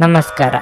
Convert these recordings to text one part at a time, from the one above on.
ನಮಸ್ಕಾರ.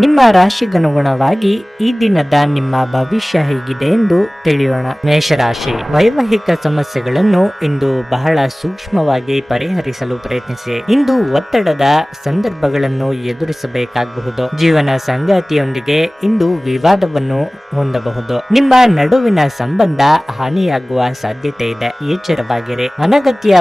ನಿಮ್ಮ ರಾಶಿಗನುಗುಣವಾಗಿ ಈ ದಿನದ ನಿಮ್ಮ ಭವಿಷ್ಯ ಹೇಗಿದೆ ಎಂದು ತಿಳಿಯೋಣ. ಮೇಷರಾಶಿ ವೈವಾಹಿಕ ಸಮಸ್ಯೆಗಳನ್ನು ಇಂದು ಬಹಳ ಸೂಕ್ಷ್ಮವಾಗಿ ಪರಿಹರಿಸಲು ಪ್ರಯತ್ನಿಸಿ. ಇಂದು ಒತ್ತಡದ ಸಂದರ್ಭಗಳನ್ನು ಎದುರಿಸಬೇಕಾಗಬಹುದು. ಜೀವನ ಸಂಗಾತಿಯೊಂದಿಗೆ ಇಂದು ವಿವಾದವನ್ನು ಹೊಂದಬಹುದು. ನಿಮ್ಮ ನಡುವಿನ ಸಂಬಂಧ ಹಾನಿಯಾಗುವ ಸಾಧ್ಯತೆ ಇದೆ. ಎಚ್ಚರವಾಗಿರಿ. ಅನಗತ್ಯ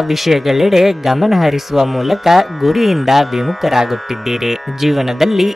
ವಿಷಯಗಳೆಡೆ ಗಮನ ಹರಿಸುವ ಮೂಲಕ ಗುರಿಯಿಂದ ವಿಮುಖರಾಗುತ್ತಿದ್ದೀರಿ. ಜೀವನದಲ್ಲಿ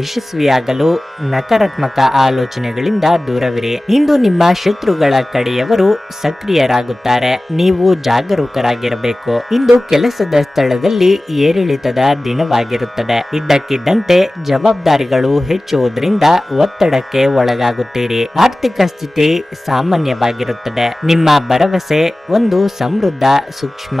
ಯಶಸ್ವಿಯಾಗಲು ನಕಾರಾತ್ಮಕ ಆಲೋಚನೆಗಳಿಂದ ದೂರವಿರಿ. ಇಂದು ನಿಮ್ಮ ಶತ್ರುಗಳ ಕಡೆಯವರು ಸಕ್ರಿಯರಾಗುತ್ತಾರೆ. ನೀವು ಜಾಗರೂಕರಾಗಿರಬೇಕು. ಇಂದು ಕೆಲಸದ ಸ್ಥಳದಲ್ಲಿ ಏರಿಳಿತದ ದಿನವಾಗಿರುತ್ತದೆ. ಇದ್ದಕ್ಕಿದ್ದಂತೆ ಜವಾಬ್ದಾರಿಗಳು ಹೆಚ್ಚುವುದರಿಂದ ಒತ್ತಡಕ್ಕೆ ಒಳಗಾಗುತ್ತೀರಿ. ಆರ್ಥಿಕ ಸ್ಥಿತಿ ಸಾಮಾನ್ಯವಾಗಿರುತ್ತದೆ. ನಿಮ್ಮ ಭರವಸೆ ಒಂದು ಸಮೃದ್ಧ, ಸೂಕ್ಷ್ಮ,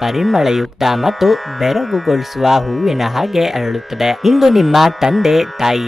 ಪರಿಮಳಯುಕ್ತ ಮತ್ತು ಬೆರಗುಗೊಳಿಸುವ ಹೂವಿನ ಹಾಗೆ ಅರಳುತ್ತದೆ. ಇಂದು ನಿಮ್ಮ ತಂದೆ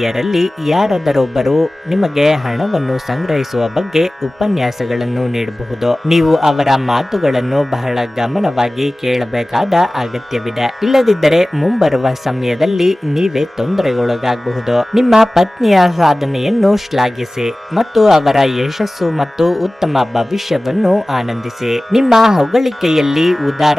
ತಾಯಿಯರಲ್ಲಿ ಯಾರಾದರೊಬ್ಬರು ನಿಮಗೆ ಹಣವನ್ನು ಸಂಗ್ರಹಿಸುವ ಬಗ್ಗೆ ಉಪನ್ಯಾಸಗಳನ್ನು ನೀಡಬಹುದು. ನೀವು ಅವರ ಮಾತುಗಳನ್ನು ಬಹಳ ಗಮನವಾಗಿ ಕೇಳಬೇಕಾದ ಅಗತ್ಯವಿದೆ. ಇಲ್ಲದಿದ್ದರೆ ಮುಂಬರುವ ಸಮಯದಲ್ಲಿ ನೀವೇ ತೊಂದರೆಗೊಳಗಾಗಬಹುದು. ನಿಮ್ಮ ಪತ್ನಿಯ ಸಾಧನೆಯನ್ನು ಶ್ಲಾಘಿಸಿ ಮತ್ತು ಅವರ ಯಶಸ್ಸು ಮತ್ತು ಉತ್ತಮ ಭವಿಷ್ಯವನ್ನು ಆನಂದಿಸಿ. ನಿಮ್ಮ ಹೊಗಳಿಕೆಯಲ್ಲಿ ಉದಾರ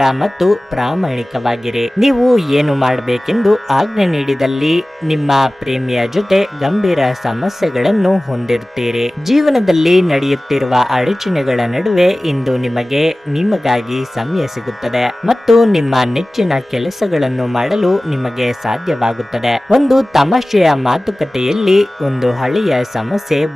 ಮತ್ತು ಪ್ರಾಮಾಣಿಕವಾಗಿರಿ. ನೀವು ಏನು ಮಾಡಬೇಕೆಂದು ಆಜ್ಞೆ ನೀಡಿದಲ್ಲಿ ನಿಮ್ಮ ಪ್ರೇಮಿಯ ಜೊತೆ ಗಂಭೀರ ಸಮಸ್ಯೆಗಳನ್ನು ಹೊಂದಿರುತ್ತೀರಿ. ಜೀವನದಲ್ಲಿ ನಡೆಯುತ್ತಿರುವ ಅಡಚಣೆಗಳ ನಡುವೆ ಇಂದು ನಿಮಗೆ ನಿಮಗಾಗಿ ಸಮಯ ಸಿಗುತ್ತದೆ ಮತ್ತು ನಿಮ್ಮ ನೆಚ್ಚಿನ ಕೆಲಸಗಳನ್ನು ಮಾಡಲು ನಿಮಗೆ ಸಾಧ್ಯವಾಗುತ್ತದೆ. ಒಂದು ತಮಾಷೆಯ ಮಾತುಕತೆಯಲ್ಲಿ ಒಂದು ಹಳೆಯ ಸಮಸ್ಯೆ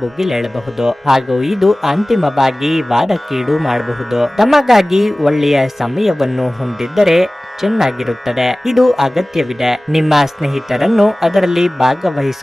ಭುಗಿಲೆಳಬಹುದು. ಹಾಗೂ ಇದು ಅಂತಿಮವಾಗಿ ವಾದಕ್ಕೀಡು ಮಾಡಬಹುದು. ತಮಗಾಗಿ ಒಳ್ಳೆಯ ಸಮಯವನ್ನು ಹೊಂದಿದ್ದರೆ ಚೆನ್ನಾಗಿರುತ್ತದೆ. ಇದು ಅಗತ್ಯವಿದೆ. ನಿಮ್ಮ ಸ್ನೇಹಿತರನ್ನು ಅದರಲ್ಲಿ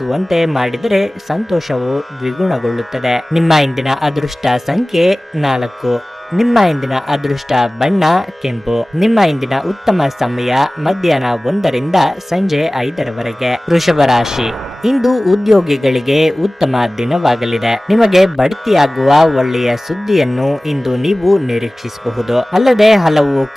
ಭಾಗವಹಿಸುವಂತೆ ಮಾಡಿದರೆ ಸಂತೋಷವು ದ್ವಿಗುಣಗೊಳ್ಳುತ್ತದೆ. ನಿಮ್ಮ ಇಂದಿನ ಅದೃಷ್ಟ ಸಂಖ್ಯೆ ನಾಲ್ಕು. ನಿಮ್ಮ ಇಂದಿನ ಅದೃಷ್ಟ ಬಣ್ಣ, ಕೆಂಪು. ನಿಮ್ಮ ಇಂದಿನ ಉತ್ತಮ ಸಮಯ ಮಧ್ಯಾಹ್ನ ಒಂದರಿಂದ ಸಂಜೆ ಐದರವರೆಗೆ. ವೃಷಭ ರಾಶಿ. ಇಂದು ಉದ್ಯೋಗಿಗಳಿಗೆ ಉತ್ತಮ ದಿನವಾಗಲಿದೆ. ನಿಮಗೆ ಬಡ್ತಿಯಾಗುವ ಒಳ್ಳೆಯ ಸುದ್ದಿಯನ್ನು ಇಂದು ನೀವು ನಿರೀಕ್ಷಿಸಬಹುದು. ಅಲ್ಲದೆ ಹಲವು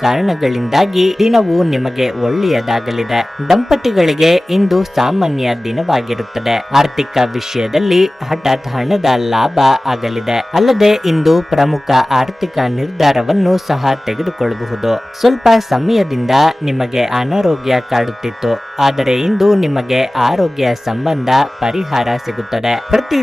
ಕಾರಣಗಳಿಂದಾಗಿ ದಿನವು ನಿಮಗೆ ಒಳ್ಳೆಯದಾಗಲಿದೆ. ದಂಪತಿಗಳಿಗೆ ಇಂದು ಸಾಮಾನ್ಯ ದಿನವಾಗಿರುತ್ತದೆ. ಆರ್ಥಿಕ ವಿಷಯದಲ್ಲಿ ಹಠಾತ್ ಹಣದ ಲಾಭ ಆಗಲಿದೆ. ಅಲ್ಲದೆ ಇಂದು ಪ್ರಮುಖ ಆರ್ಥಿಕ ನಿರ್ಧಾರವನ್ನು ಸಹ ತೆಗೆದುಕೊಳ್ಳಬಹುದು. ಸ್ವಲ್ಪ ಸಮಯದಿಂದ ನಿಮಗೆ ಅನಾರೋಗ್ಯ ಕಾಡುತ್ತಿತ್ತು. ಆದರೆ ಇಂದು ನಿಮಗೆ ಆರೋಗ್ಯ ಸಂಬಂಧ ಪರಿಹಾರ ಸಿಗುತ್ತದೆ. ಪ್ರತಿ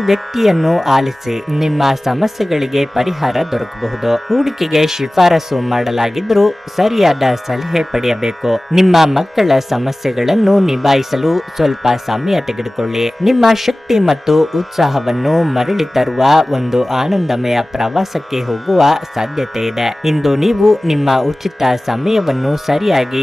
ವ್ಯಕ್ತಿಯನ್ನು ಆಲಿಸಿ ನಿಮ್ಮ ಸಮಸ್ಯೆಗಳಿಗೆ ಪರಿಹಾರ ದೊರಕಬಹುದು. ಹೂಡಿಕೆಗೆ ಶಿಫಾರಸು ಮಾಡಲಾಗಿದ್ದರೂ ಸರಿಯಾದ ಸಲಹೆ ಪಡೆಯಬೇಕು. ನಿಮ್ಮ ಮಕ್ಕಳ ಸಮಸ್ಯೆಗಳನ್ನು ನಿಭಾಯಿಸಲು ಸ್ವಲ್ಪ ಸಮಯ ತೆಗೆದುಕೊಳ್ಳಿ. ನಿಮ್ಮ ಶಕ್ತಿ ಮತ್ತು ಉತ್ಸಾಹವನ್ನು ಮರಳಿ ತರುವ ಒಂದು ಆನಂದಮಯ ಪ್ರವಾಸಕ್ಕೆ ಹೋಗುವ ಸಾಧ್ಯತೆ ಇದೆ. ಇಂದು ನೀವು ನಿಮ್ಮ ಉಚಿತ ಸಮಯವನ್ನು ಸರಿಯಾಗಿ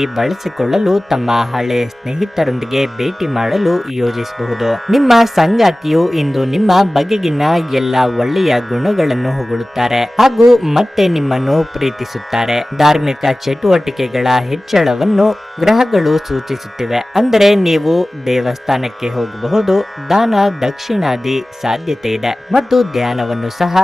ಬಳಸಿಕೊಳ್ಳಲು ತಮ್ಮ ಹಳೆ ಸ್ನೇಹಿತರೊಂದಿಗೆ ಭೇಟಿ ಮಾಡಲು ಯೋಜಿಸಬಹುದು. ನಿಮ್ಮ ಸಂಗಾತಿಯು ಇಂದು ನಿಮ್ಮ ಬಗೆಗಿನ ಎಲ್ಲ ಒಳ್ಳೆಯ ಗುಣಗಳನ್ನು ಹೊಗಳುತ್ತಾರೆ ಹಾಗೂ ಮತ್ತೆ ನಿಮ್ಮನ್ನು ಪ್ರೀತಿಸುತ್ತಾರೆ. ಧಾರ್ಮಿಕ ಚಟುವಟಿಕೆಗಳ ಹೆಚ್ಚಳವನ್ನು ಗ್ರಹಗಳು ಸೂಚಿಸುತ್ತಿವೆ. ಅಂದರೆ ನೀವು ದೇವಸ್ಥಾನಕ್ಕೆ ಹೋಗಬಹುದು, ದಾನ ದಕ್ಷಿಣಾದಿ ಸಾಧ್ಯತೆ ಇದೆ ಮತ್ತು ಧ್ಯಾನವನ್ನು ಸಹ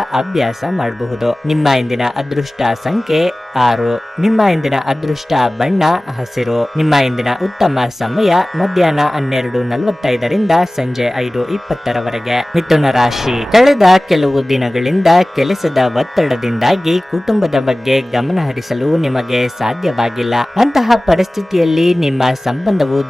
ಅಭ್ಯಾಸ ಮಾಡಬಹುದು. ನಿಮ್ಮ ಇಂದಿನ ಅದೃಷ್ಟ ಸಂಖ್ಯೆ ಆರು. ನಿಮ್ಮ ಇಂದಿನ ಅದೃಷ್ಟ ಬಣ್ಣ, ಹಸಿರು. ನಿಮ್ಮ ಇಂದಿನ ಉತ್ತಮ ಸಮಯ ಮಧ್ಯಾಹ್ನ ಹನ್ನೆರಡು ನಲವತ್ತೈದರಿಂದ ಸಂಜೆ ಐದು ಇಪ್ಪತ್ತರವರೆಗೆ. ಮಿಥುನ ರಾಶಿ. ಕಳೆದ ಕೆಲವು ದಿನಗಳಿಂದ ಕೆಲಸದ ಒತ್ತಡದಿಂದಾಗಿ ಕುಟುಂಬದ ಬಗ್ಗೆ ಗಮನ ಹರಿಸಲು ನಿಮಗೆ ಸಾಧ್ಯವಾಗಿಲ್ಲ. ಅಂತಹ ಪರಿಸ್ಥಿತಿಯಲ್ಲಿ ನಿಮ್ಮ ಸಂಬಂಧವು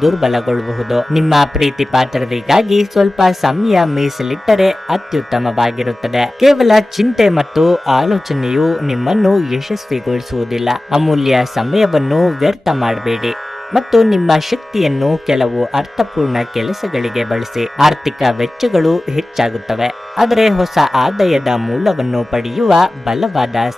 ದುರ್ಬಲಗೊಳ್ಳಬಹುದು ನಿಮ್ಮ ಪ್ರೀತಿ ಪಾತ್ರರಿಗಾಗಿ ಸ್ವಲ್ಪ ಸಮಯ ಮೀಸಲಿಟ್ಟರೆ ಅತ್ಯುತ್ತಮವಾಗಿರುತ್ತದೆ. ಕೇವಲ ಚಿಂತೆ ಮತ್ತು ಆಲೋಚನೆಯು ನಿಮ್ಮನ್ನು ಯಶಸ್ವಿಗೊಳಿಸುವುದಿಲ್ಲ. ಅಮೂಲ್ಯ ಸಮಯವನ್ನು ವ್ಯರ್ಥ ಮಾಡಬೇಡಿ. ಮತ್ತು ನಿಮ್ಮ ಶಕ್ತಿಯನ್ನು ಕೆಲವು ಅರ್ಥಪೂರ್ಣ ಕೆಲಸಗಳಿಗೆ ಬಳಸಿ. ಆರ್ಥಿಕ ವೆಚ್ಚಗಳು ಹೆಚ್ಚಾಗುತ್ತವೆ. ಆದರೆ ಹೊಸ ಆದಾಯದ ಮೂಲವನ್ನು ಪಡೆಯುವ ಬಲವಾದ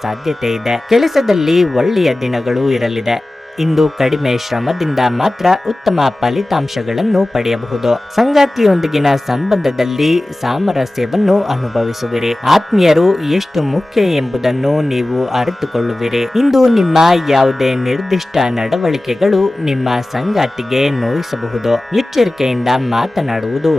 ಸಾಧ್ಯತೆ ಇದೆ. ಕೆಲಸದಲ್ಲಿ ಒಳ್ಳೆಯ ದಿನಗಳು ಇರಲಿದೆ. ಇಂದು ಕಡಿಮೆ ಶ್ರಮದಿಂದ ಮಾತ್ರ ಉತ್ತಮ ಫಲಿತಾಂಶಗಳನ್ನು ಪಡೆಯಬಹುದು. ಸಂಗಾತಿಯೊಂದಿಗಿನ ಸಂಬಂಧದಲ್ಲಿ ಸಾಮರಸ್ಯವನ್ನು ಅನುಭವಿಸುವಿರಿ. ಆತ್ಮೀಯರು ಎಷ್ಟು ಮುಖ್ಯ ಎಂಬುದನ್ನು ನೀವು ಅರಿತುಕೊಳ್ಳುವಿರಿ. ಇಂದು ನಿಮ್ಮ ಯಾವುದೇ ನಿರ್ದಿಷ್ಟ ನಡವಳಿಕೆಗಳು ನಿಮ್ಮ ಸಂಗಾತಿಗೆ ನೋಯಿಸಬಹುದು. ಎಚ್ಚರಿಕೆಯಿಂದ ಮಾತನಾಡುವುದು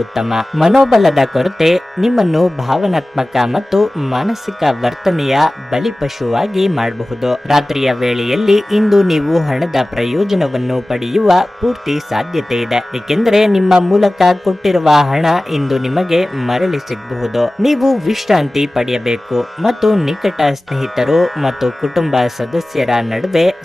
ಉತ್ತಮ. ಮನೋಬಲದ ಕೊರತೆ ನಿಮ್ಮನ್ನು ಭಾವನಾತ್ಮಕ ಮತ್ತು ಮಾನಸಿಕ ವರ್ತನೆಯ ಬಲಿಪಶುವಾಗಿ ಮಾಡಬಹುದು. ರಾತ್ರಿಯ ವೇಳೆಯಲ್ಲಿ ಇಂದು ನೀವು ಹಣ ಹಣದ ಪ್ರಯೋಜನವನ್ನು ಪಡೆಯುವ ಪೂರ್ತಿ ಸಾಧ್ಯತೆ ಇದೆ. ಏಕೆಂದರೆ ನಿಮ್ಮ ಮೂಲಕ ಕೊಟ್ಟಿರುವ ಹಣ ಇಂದು ನಿಮಗೆ ಮರಳಿ ಸಿಗಬಹುದು. ನೀವು ವಿಶ್ರಾಂತಿ ಪಡೆಯಬೇಕು. ಮತ್ತು ನಿಕಟ ಸ್ನೇಹಿತರು ಮತ್ತು ಕುಟುಂಬ ಸದಸ್ಯರ ನಡುವೆ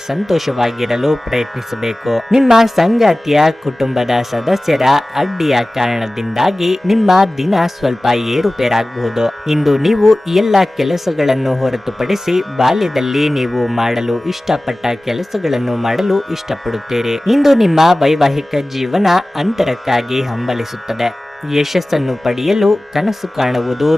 ಸಂತೋಷವಾಗಿರಲು ಪ್ರಯತ್ನಿಸಬೇಕು. ನಿಮ್ಮ ಸಂಗಾತಿಯ ಕುಟುಂಬದ ಸದಸ್ಯರ ಅಡ್ಡಿಯ ಕಾರಣದಿಂದಾಗಿ ನಿಮ್ಮ ದಿನ ಸ್ವಲ್ಪ ಏರುಪೇರಾಗಬಹುದು. ಇಂದು ನೀವು ಎಲ್ಲ ಕೆಲಸಗಳನ್ನು ಹೊರತುಪಡಿಸಿ ಬಾಲ್ಯದಲ್ಲಿ ನೀವು ಮಾಡಲು ಇಷ್ಟಪಟ್ಟ ಕೆಲಸಗಳನ್ನು ಮಾಡಲು ಇಷ್ಟಪಡುತ್ತೀರಿ. ಇಂದು ನಿಮ್ಮ ವೈವಾಹಿಕ ಜೀವನ ಅಂತರಕ್ಕಾಗಿ ಹಂಬಲಿಸುತ್ತದೆ. ಯಶಸ್ಸನ್ನು ಪಡೆಯಲು ಕನಸು ಕಾಣುವುದು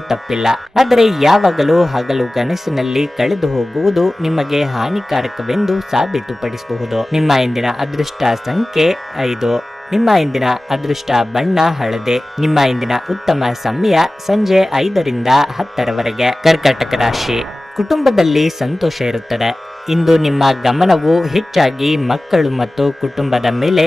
ತಪ್ಪಿಲ್ಲ. ಆದರೆ ಯಾವಾಗಲೂ ಹಗಲು ಕನಸಿನಲ್ಲಿ ಕಳೆದು ಹೋಗುವುದು ನಿಮಗೆ ಹಾನಿಕಾರಕವೆಂದು ಸಾಬೀತುಪಡಿಸಬಹುದು. ನಿಮ್ಮ ಇಂದಿನ ಅದೃಷ್ಟ ಸಂಖ್ಯೆ ಐದು. ನಿಮ್ಮ ಇಂದಿನ ಅದೃಷ್ಟ ಬಣ್ಣ ಹಳದೆ. ನಿಮ್ಮ ಇಂದಿನ ಉತ್ತಮ ಸಮಯ ಸಂಜೆ ಐದರಿಂದ ಹತ್ತರವರೆಗೆ. ಕರ್ಕಾಟಕ ರಾಶಿ. ಕುಟುಂಬದಲ್ಲಿ ಸಂತೋಷ ಇರುತ್ತದೆ. ಇಂದು ನಿಮ್ಮ ಗಮನವು ಹೆಚ್ಚಾಗಿ ಮಕ್ಕಳು ಮತ್ತು ಕುಟುಂಬದ ಮೇಲೆ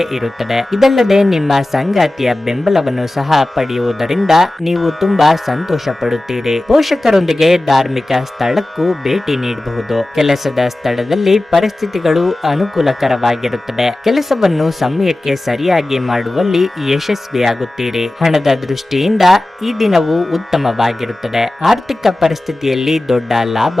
ಇರುತ್ತದೆ. ಇದಲ್ಲದೆ ನಿಮ್ಮ ಸಂಗಾತಿಯ ಬೆಂಬಲವನ್ನು ಸಹ ಪಡೆಯುವುದರಿಂದ ನೀವು ತುಂಬಾ ಸಂತೋಷ ಪಡುತ್ತೀರಿ ಪೋಷಕರೊಂದಿಗೆ ಧಾರ್ಮಿಕ ಸ್ಥಳಕ್ಕೂ ಭೇಟಿ ನೀಡಬಹುದು. ಕೆಲಸದ ಸ್ಥಳದಲ್ಲಿ ಪರಿಸ್ಥಿತಿಗಳು ಅನುಕೂಲಕರವಾಗಿರುತ್ತದೆ ಕೆಲಸವನ್ನು ಸಮಯಕ್ಕೆ ಸರಿಯಾಗಿ ಮಾಡುವಲ್ಲಿ ಯಶಸ್ವಿಯಾಗುತ್ತೀರಿ. ಹಣದ ದೃಷ್ಟಿಯಿಂದ ಈ ದಿನವು ಉತ್ತಮವಾಗಿರುತ್ತದೆ. ಆರ್ಥಿಕ ಪರಿಸ್ಥಿತಿಯಲ್ಲಿ ದೊಡ್ಡ ಲಾಭ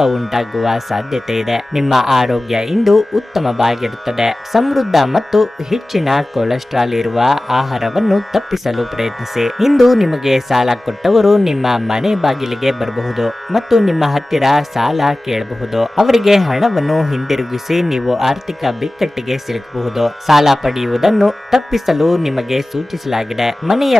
ಉಂಟಾಗುವ ಸಾಧ್ಯತೆ ಇದೆ. ನಿಮ್ಮ ಆರೋಗ್ಯ ಇಂದು ಉತ್ತಮವಾಗಿರುತ್ತದೆ. ಸಮೃದ್ಧ ಮತ್ತು ಹೆಚ್ಚಿನ ಕೊಲೆಸ್ಟ್ರಾಲ್ ಇರುವ ಆಹಾರವನ್ನು ತಪ್ಪಿಸಲು ಪ್ರಯತ್ನಿಸಿ. ಇಂದು ನಿಮಗೆ ಸಾಲ ಕೊಟ್ಟವರು ನಿಮ್ಮ ಮನೆ ಬಾಗಿಲಿಗೆ ಬರಬಹುದು ಮತ್ತು ನಿಮ್ಮ ಹತ್ತಿರ ಸಾಲ ಕೇಳಬಹುದು. ಅವರಿಗೆ ಹಣವನ್ನು ಹಿಂದಿರುಗಿಸಿ ನೀವು ಆರ್ಥಿಕ ಬಿಕ್ಕಟ್ಟಿಗೆ ಸಿಲುಕಬಹುದು. ಸಾಲ ಪಡೆಯುವುದನ್ನು ತಪ್ಪಿಸಲು ನಿಮಗೆ ಸೂಚಿಸಲಾಗಿದೆ. ಮನೆಯ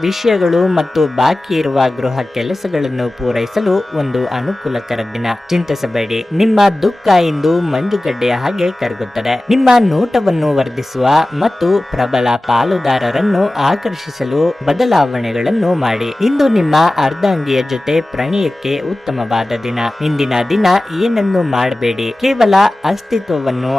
ವಿಷಯಗಳು ಮತ್ತು ಬಾಕಿ ಇರುವ ಗೃಹ ಕೆಲಸಗಳನ್ನು ಪೂರೈಸಲು ಒಂದು ಅನುಕೂಲಕರ ದಿನ. ಚಿಂತಿಸಬೇಡಿ. ನಿಮ್ಮ ದುಃಖ ಇಂದು ಮಂಜುಗಡ್ಡೆಯ ಹಾಗೆ ಕರಗುತ್ತದೆ. ನಿಮ್ಮ ನೋಟವನ್ನು ವರ್ಧಿಸುವ ಮತ್ತು ಪ್ರಬಲ ಪಾಲುದಾರರನ್ನು ಆಕರ್ಷಿಸಲು ಬದಲಾವಣೆಗಳನ್ನು ಮಾಡಿ. ಇಂದು ನಿಮ್ಮ ಅರ್ಧಾಂಗಿಯ ಜೊತೆ ಪ್ರಣಯಕ್ಕೆ ಉತ್ತಮವಾದ ದಿನ. ಇಂದಿನ ದಿನ ಏನನ್ನು ಮಾಡಬೇಡಿ. ಕೇವಲ ಅಸ್ತಿತ್ವವನ್ನು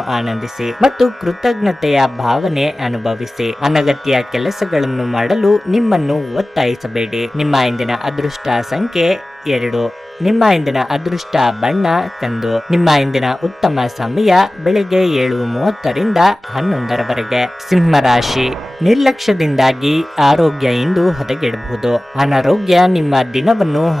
ಆನಂದಿಸಿ ಮತ್ತು ಕೃತಜ್ಞತೆಯ ಭಾವನೆ ಅನುಭವಿಸಿ. ಅನಗತ್ಯ ಕೆಲಸಗಳನ್ನು ಮಾಡಲು ನಿಮ್ಮನ್ನು ಒತ್ತಾಯಿಸಬೇಡಿ. ನಿಮ್ಮ ಇಂದಿನ ಅದೃಷ್ಟ ಸಂಖ್ಯೆ ಎರಡು. ನಿಮ್ಮ ಇಂದಿನ ಅದೃಷ್ಟ ಬಣ್ಣ ತಂದು. ನಿಮ್ಮ ಇಂದಿನ ಉತ್ತಮ ಸಮಯ ಬೆಳಿಗ್ಗೆ ಏಳು ಮೂವತ್ತರಿಂದ ಹನ್ನೊಂದರವರೆಗೆ. ಸಿಂಹರಾಶಿ ನಿರ್ಲಕ್ಷ್ಯದಿಂದಾಗಿ ಆರೋಗ್ಯ ಇಂದು ಹದಗೆಡಬಹುದು. ಅನಾರೋಗ್ಯ ನಿಮ್ಮ ದಿನವನ್ನು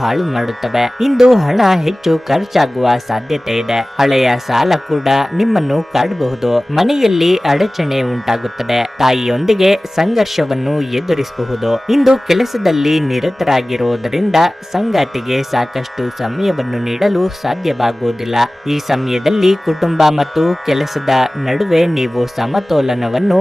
ಹಾಳು ಮಾಡುತ್ತವೆ. ಇಂದು ಹಣ ಹೆಚ್ಚು ಖರ್ಚಾಗುವ ಸಾಧ್ಯತೆ ಇದೆ. ಹಳೆಯ ಸಾಲ ಕೂಡ ನಿಮ್ಮನ್ನು ಕಾಡಬಹುದು. ಮನೆಯಲ್ಲಿ ಅಡಚಣೆ ಉಂಟಾಗುತ್ತದೆ. ತಾಯಿಯೊಂದಿಗೆ ಸಂಘರ್ಷವನ್ನು ಎದುರಿಸಬಹುದು. ಇಂದು ಕೆಲಸದಲ್ಲಿ ನಿರತರಾಗಿರುವುದರಿಂದ ಸಂಗಾತಿಗೆ ಸಾಕಷ್ಟು ಸಮಯವನ್ನು ನೀಡಲು ಸಾಧ್ಯವಾಗುವುದಿಲ್ಲ. ಈ ಸಮಯದಲ್ಲಿ ಕುಟುಂಬ ಮತ್ತು ಕೆಲಸದ ನಡುವೆ ನೀವು ಸಮತೋಲನವನ್ನು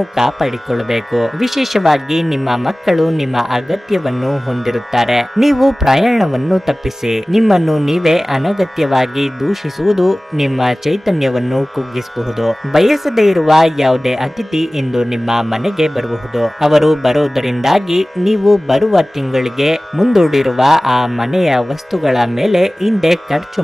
ಕಾಪಾಡಿಕೊಳ್ಳಬೇಕು. ವಿಶೇಷವಾಗಿ ನಿಮ್ಮ ಮಕ್ಕಳು ನಿಮ್ಮ ಅಗತ್ಯವನ್ನು ಹೊಂದಿರುತ್ತಾರೆ. ನೀವು ಪ್ರಯಾಣವನ್ನು ತಪ್ಪಿಸಿ. ನಿಮ್ಮನ್ನು ನೀವೇ ಅನಗತ್ಯವಾಗಿ ದೂಷಿಸುವುದು ನಿಮ್ಮ ಚೈತನ್ಯವನ್ನು ಕುಗ್ಗಿಸಬಹುದು. ಬಯಸದೇ ಇರುವ ಯಾವುದೇ ಅತಿಥಿ ಇಂದು ನಿಮ್ಮ ಮನೆಗೆ ಬರಬಹುದು. ಅವರು ಬರುವುದರಿಂದಾಗಿ ನೀವು ಬರುವ ತಿಂಗಳಿಗೆ ಮುಂದೂಡಿರುವ ಆ ಮನೆಯ ವಸ್ತುಗಳ ಮೇಲೆ ಹಿಂದೆ ಖರ್ಚು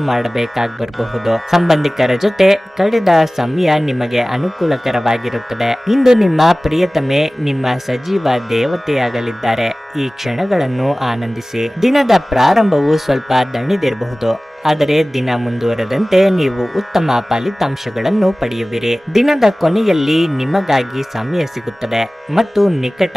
ಮಾಡಬೇಕಾಗಿ ಬರಬಹುದು ಸಂಬಂಧಿಕರ ಜೊತೆ ಕಳೆದ ಸಮಯ ನಿಮಗೆ ಅನುಕೂಲಕರವಾಗಿರುತ್ತದೆ. ಇಂದು ನಿಮ್ಮ ಪ್ರಿಯತಮೆ, ನಿಮ್ಮ ಸಜೀವ ದೇವತೆಯಾಗಲಿದ್ದಾರೆ. ಈ ಕ್ಷಣಗಳನ್ನು ಆನಂದಿಸಿ. ದಿನದ ಪ್ರಾರಂಭವು ಸ್ವಲ್ಪ ದಣಿದಿರಬಹುದು. ಆದರೆ ದಿನ ಮುಂದುವರೆದಂತೆ ನೀವು ಉತ್ತಮ ಫಲಿತಾಂಶಗಳನ್ನು ಪಡೆಯುವಿರಿ. ದಿನದ ಕೊನೆಯಲ್ಲಿ ನಿಮಗಾಗಿ ಸಮಯ ಸಿಗುತ್ತದೆ ಮತ್ತು ನಿಕಟ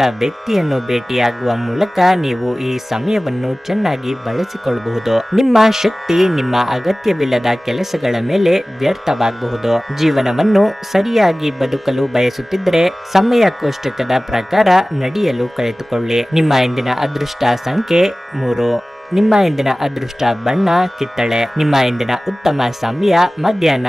ವ್ಯಕ್ತಿಯನ್ನು ಭೇಟಿಯಾಗುವ ಮೂಲಕ ನೀವು ಈ ಸಮಯವನ್ನು ಚೆನ್ನಾಗಿ ಬಳಸಿಕೊಳ್ಳಬಹುದು. ನಿಮ್ಮ ಶಕ್ತಿ, ನಿಮ್ಮ ಅಗತ್ಯವಿಲ್ಲದ ಕೆಲಸಗಳ ಮೇಲೆ ವ್ಯರ್ಥವಾಗಬಹುದು. ಜೀವನವನ್ನು ಸರಿಯಾಗಿ ಬದುಕಲು ಬಯಸುತ್ತಿದ್ದರೆ ಸಮಯ ಕೋಷ್ಟಕದ ಪ್ರಕಾರ ನಡೆಯಲು ಕಳೆದುಕೊಳ್ಳಿ. ನಿಮ್ಮ ಇಂದಿನ ಅದೃಷ್ಟ ಸಂಖ್ಯೆ ಮೂರು. ನಿಮ್ಮ ಇಂದಿನ ಅದೃಷ್ಟ ಬಣ್ಣ ಕಿತ್ತಳೆ. ನಿಮ್ಮ ಇಂದಿನ ಉತ್ತಮ ಸಮಯ ಮಧ್ಯಾಹ್ನ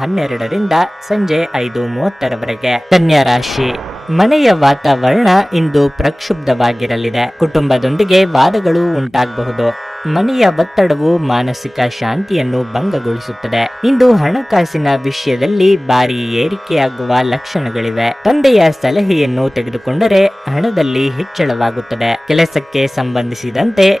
ಹನ್ನೆರಡರಿಂದ ಸಂಜೆ ಐದು ಮೂವತ್ತರವರೆಗೆ. ಕನ್ಯಾ ರಾಶಿ. ಮನೆಯ ವಾತಾವರಣ ಇಂದು ಪ್ರಕ್ಷುಬ್ಧವಾಗಿರಲಿದೆ. ಕುಟುಂಬದೊಂದಿಗೆ ವಾದಗಳು ಉಂಟಾಗಬಹುದು. ಮನೆಯ ಒತ್ತಡವು ಮಾನಸಿಕ ಶಾಂತಿಯನ್ನು ಭಂಗಗೊಳಿಸುತ್ತದೆ. ಇಂದು ಹಣಕಾಸಿನ ವಿಷಯದಲ್ಲಿ ಭಾರಿ ಏರಿಕೆಯಾಗುವ ಲಕ್ಷಣಗಳಿವೆ. ತಂದೆಯ ಸಲಹೆಯನ್ನು ತೆಗೆದುಕೊಂಡರೆ ಹಣದಲ್ಲಿ ಹೆಚ್ಚಳವಾಗುತ್ತದೆ. ಕೆಲಸಕ್ಕೆ ಸಂಬಂಧಿಸಿದಂತೆ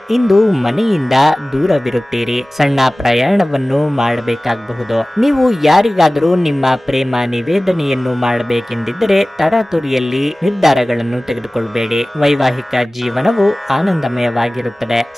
ಇಂದು ಮನೆಯಿಂದ ದೂರವಿರುತ್ತೀರಿ. ಸಣ್ಣ ಪ್ರಯಾಣವನ್ನು ಮಾಡಬೇಕಾಗಬಹುದು. ನೀವು ಯಾರಿಗಾದರೂ ನಿಮ್ಮ ಪ್ರೇಮ ನಿವೇದನೆಯನ್ನು ಮಾಡಬೇಕೆಂದಿದ್ದರೆ ತರಾತುರಿಯಲ್ಲಿ ನಿರ್ಧಾರಗಳನ್ನು ತೆಗೆದುಕೊಳ್ಳಬೇಡಿ ವೈವಾಹಿಕ ಜೀವನವು ಆನಂದಮಯವಾಗಿರುತ್ತದೆ.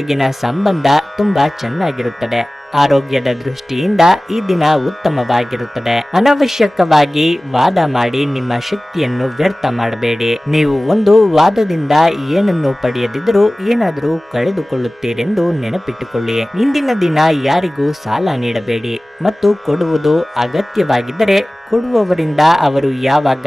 ಸಂಗಾತಿಯೊಂದಿಗಿನ ಸಂಬಂಧ ತುಂಬಾ ಚೆನ್ನಾಗಿರುತ್ತದೆ. ಆರೋಗ್ಯದ ದೃಷ್ಟಿಯಿಂದ ಈ ದಿನ ಉತ್ತಮವಾಗಿರುತ್ತದೆ. ಅನವಶ್ಯಕವಾಗಿ ವಾದ ಮಾಡಿ ನಿಮ್ಮ ಶಕ್ತಿಯನ್ನು ವ್ಯರ್ಥ ಮಾಡಬೇಡಿ. ನೀವು ಒಂದು ವಾದದಿಂದ ಏನನ್ನು ಪಡೆಯದಿದ್ದರೂ ಏನಾದರೂ ಕಳೆದುಕೊಳ್ಳುತ್ತೀರೆಂದು ನೆನಪಿಟ್ಟುಕೊಳ್ಳಿ. ಇಂದಿನ ದಿನ ಯಾರಿಗೂ ಸಾಲ ನೀಡಬೇಡಿ ಮತ್ತು ಕೊಡುವುದು ಅಗತ್ಯವಾಗಿದ್ದರೆ ಕೊಡುವವರಿಂದ ಅವರು ಯಾವಾಗ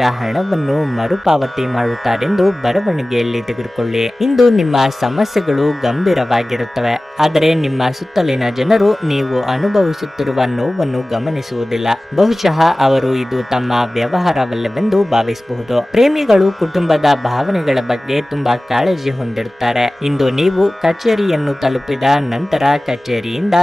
ಹಣವನ್ನು ಮರುಪಾವತಿ ಮಾಡುತ್ತಾರೆಂದು ಬರವಣಿಗೆಯಲ್ಲಿ ತೆಗೆದುಕೊಳ್ಳಿ. ಇಂದು ನಿಮ್ಮ ಸಮಸ್ಯೆಗಳು ಗಂಭೀರವಾಗಿರುತ್ತವೆ. ಆದರೆ ನಿಮ್ಮ ಸುತ್ತಲಿನ ಜನರು ನೀವು ಅನುಭವಿಸುತ್ತಿರುವ ನೋವನ್ನು ಗಮನಿಸುವುದಿಲ್ಲ. ಬಹುಶಃ ಅವರು ಇದು ತಮ್ಮ ವ್ಯವಹಾರವಲ್ಲವೆಂದು ಭಾವಿಸಬಹುದು. ಪ್ರೇಮಿಗಳು ಕುಟುಂಬದ ಭಾವನೆಗಳ ಬಗ್ಗೆ ತುಂಬಾ ಕಾಳಜಿ ಹೊಂದಿರುತ್ತಾರೆ. ಇಂದು ನೀವು ಕಚೇರಿಯನ್ನು ತಲುಪಿದ ನಂತರ ಕಚೇರಿಯಿಂದ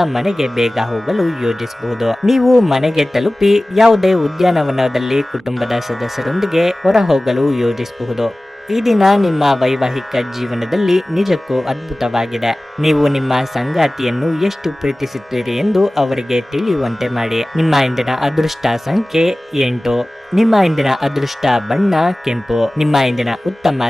ಮನೆಗೆ ಬೇಗ ಹೋಗಲು ಯೋಜಿಸಬಹುದು. ನೀವು ಮನೆಗೆ ತಲುಪಿ ಯಾವುದೇ ಉದ್ಯಾನವನದಲ್ಲಿ ಕುಟುಂಬದ ಸದಸ್ಯರೊಂದಿಗೆ ಹೊರ ಹೋಗಲು ಯೋಜಿಸಬಹುದು. ಈ ದಿನ ನಿಮ್ಮ ವೈವಾಹಿಕ ಜೀವನದಲ್ಲಿ ನಿಜಕ್ಕೂ ಅದ್ಭುತವಾಗಿದೆ. ನೀವು ನಿಮ್ಮ ಸಂಗಾತಿಯನ್ನು ಎಷ್ಟು ಪ್ರೀತಿಸುತ್ತೀರಿ ಎಂದು ಅವರಿಗೆ ತಿಳಿಯುವಂತೆ ಮಾಡಿ. ನಿಮ್ಮ ಇಂದಿನ ಅದೃಷ್ಟ ಸಂಖ್ಯೆ ಎಂಟು. ನಿಮ್ಮ ಇಂದಿನ ಅದೃಷ್ಟ ಬಣ್ಣ ಕೆಂಪು. ನಿಮ್ಮ ಇಂದಿನ ಉತ್ತಮ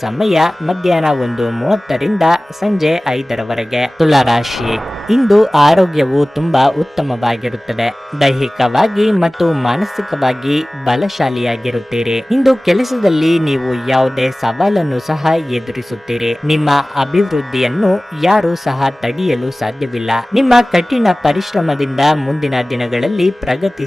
ಸಮಯ ಮಧ್ಯಾಹ್ನ ಒಂದು ಮೂವತ್ತರಿಂದ ಸಂಜೆ ಐದರವರೆಗೆ. ತುಲಾರಾಶಿ. ಇಂದು ಆರೋಗ್ಯವು ತುಂಬಾ ಉತ್ತಮವಾಗಿರುತ್ತದೆ. ದೈಹಿಕವಾಗಿ ಮತ್ತು ಮಾನಸಿಕವಾಗಿ ಬಲಶಾಲಿಯಾಗಿರುತ್ತೀರಿ. ಇಂದು ಕೆಲಸದಲ್ಲಿ ನೀವು ಯಾವುದೇ ಸವಾಲನ್ನು ಸಹ ಎದುರಿಸುತ್ತೀರಿ. ನಿಮ್ಮ ಅಭಿವೃದ್ಧಿಯನ್ನು ಯಾರು ಸಹ ತಡೆಯಲು ಸಾಧ್ಯವಿಲ್ಲ. ನಿಮ್ಮ ಕಠಿಣ ಪರಿಶ್ರಮದಿಂದ ಮುಂದಿನ ದಿನಗಳಲ್ಲಿ ಪ್ರಗತಿ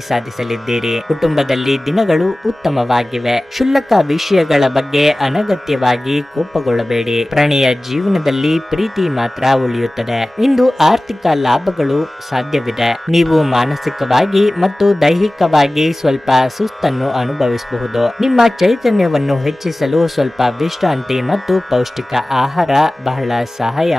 ಸಾಧಿಸಲಿದ್ದೀರಿ. ಕುಟುಂಬದಲ್ಲಿ ದಿನಗಳು ಉತ್ತಮವಾಗಿವೆ. ಕ್ಷುಲ್ಲಕ ವಿಷಯಗಳ ಬಗ್ಗೆ ಅನಗತ್ಯವಾಗಿ ಕೋಪಗೊಳ್ಳಬೇಡಿ. ಪ್ರಣಯ ಜೀವನದಲ್ಲಿ ಪ್ರೀತಿ ಮಾತ್ರ ಉಳಿಯುತ್ತದೆ. ಇಂದು ಆರ್ಥಿಕ ಲಾಭಗಳು ಸಾಧ್ಯವಿದೆ. ನೀವು ಮಾನಸಿಕವಾಗಿ ಮತ್ತು ದೈಹಿಕವಾಗಿ ಸ್ವಲ್ಪ ಸುಸ್ತನ್ನು ಅನುಭವಿಸಬಹುದು. ನಿಮ್ಮ ಚೈತನ್ಯವನ್ನು ಹೆಚ್ಚಿಸಲು ಸ್ವಲ್ಪ ವಿಶ್ರಾಂತಿ ಮತ್ತು ಪೌಷ್ಟಿಕ ಆಹಾರ ಬಹಳ ಸಹಾಯ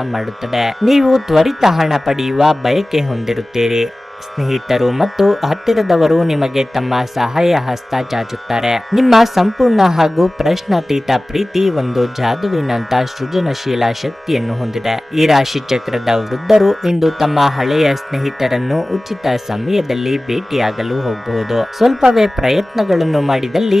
ಮಾಡುತ್ತದೆ. ನೀವು ತ್ವರಿತ ಹಣ ಪಡೆಯುವ ಬಯಕೆ ಹೊಂದಿರುತ್ತೀರಿ. ಸ್ನೇಹಿತರು ಮತ್ತು ಹತ್ತಿರದವರು ನಿಮಗೆ ತಮ್ಮ ಸಹಾಯ ಹಸ್ತ ಚಾಚುತ್ತಾರೆ. ನಿಮ್ಮ ಸಂಪೂರ್ಣ ಹಾಗೂ ಪ್ರಶ್ನಾತೀತ ಪ್ರೀತಿ ಒಂದು ಜಾದುವಿನಂತ ಸೃಜನಶೀಲ ಶಕ್ತಿಯನ್ನು ಹೊಂದಿದೆ. ಈ ರಾಶಿ ಚಕ್ರದ ವೃದ್ಧರು ಇಂದು ತಮ್ಮ ಹಳೆಯ ಸ್ನೇಹಿತರನ್ನು ಉಚಿತ ಸಮಯದಲ್ಲಿ ಭೇಟಿಯಾಗಲು ಹೋಗಬಹುದು. ಸ್ವಲ್ಪವೇ ಪ್ರಯತ್ನಗಳನ್ನು ಮಾಡಿದಲ್ಲಿ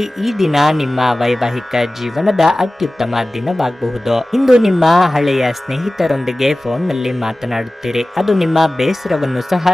ಈ ದಿನ ನಿಮ್ಮ ವೈವಾಹಿಕ ಜೀವನದ ಅತ್ಯುತ್ತಮ ದಿನವಾಗಬಹುದು. ಇಂದು ನಿಮ್ಮ ಹಳೆಯ ಸ್ನೇಹಿತರೊಂದಿಗೆ ಫೋನ್ನಲ್ಲಿ ಮಾತನಾಡುತ್ತೀರಿ. ಅದು ನಿಮ್ಮ ಬೇಸರವನ್ನು ಸಹ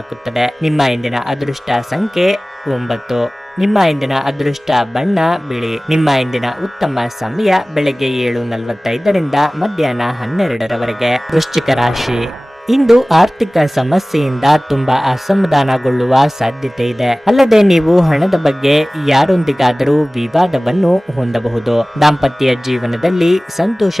ತೆಗೆದುಹಾಕುತ್ತದೆ ನಿಮ್ಮ ಇಂದಿನ ಅದೃಷ್ಟ ಸಂಖ್ಯೆ ಒಂಬತ್ತು. ನಿಮ್ಮ ಇಂದಿನ ಅದೃಷ್ಟ ಬಣ್ಣ ಬಿಳಿ. ನಿಮ್ಮ ಇಂದಿನ ಉತ್ತಮ ಸಮಯ ಬೆಳಗ್ಗೆ ಏಳು ನಲವತ್ತೈದರಿಂದ ಮಧ್ಯಾಹ್ನ ಹನ್ನೆರಡರವರೆಗೆ. ವೃಶ್ಚಿಕ ರಾಶಿ. ಇಂದು ಆರ್ಥಿಕ ಸಮಸ್ಯೆಯಿಂದ ತುಂಬಾ ಅಸಮಾಧಾನಗೊಳ್ಳುವ ಸಾಧ್ಯತೆ ಇದೆ. ಅಲ್ಲದೆ ನೀವು ಹಣದ ಬಗ್ಗೆ ಯಾರೊಂದಿಗಾದರೂ ವಿವಾದವನ್ನು ಹೊಂದಬಹುದು. ದಾಂಪತ್ಯ ಜೀವನದಲ್ಲಿ ಸಂತೋಷ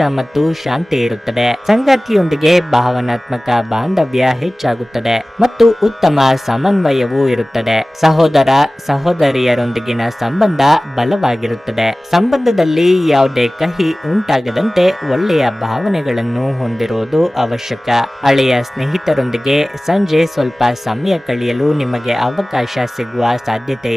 ಮತ್ತು ಶಾಂತಿ ಇರುತ್ತದೆ. ಸಂಗಾತಿಯೊಂದಿಗೆ ಭಾವನಾತ್ಮಕ ಬಾಂಧವ್ಯ ಹೆಚ್ಚಾಗುತ್ತದೆ ಮತ್ತು ಉತ್ತಮ ಸಮನ್ವಯವೂ ಇರುತ್ತದೆ. ಸಹೋದರ ಸಹೋದರಿಯರೊಂದಿಗಿನ ಸಂಬಂಧ ಬಲವಾಗಿರುತ್ತದೆ. ಸಂಬಂಧದಲ್ಲಿ ಯಾವುದೇ ಕಹಿ ಉಂಟಾಗದಂತೆ ಒಳ್ಳೆಯ ಭಾವನೆಗಳನ್ನು ಹೊಂದಿರುವುದು ಅವಶ್ಯಕ. ಹಳೆಯ ಸ್ನೇಹಿತರೊಂದಿಗೆ ಸಂಜೆ ಸ್ವಲ್ಪ ಸಮಯ ಕಳೆಯಲು ನಿಮಗೆ ಅವಕಾಶ ಸಿಗುವ ಸಾಧ್ಯತೆ